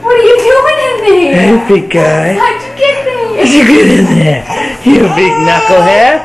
What are you doing in there? Hey, big guy. How'd you get there? How'd you get in there? You big knucklehead.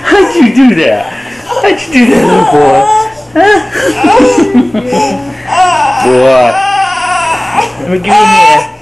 How'd you do that? How'd you do that, little boy? Huh? boy. Let me get in here.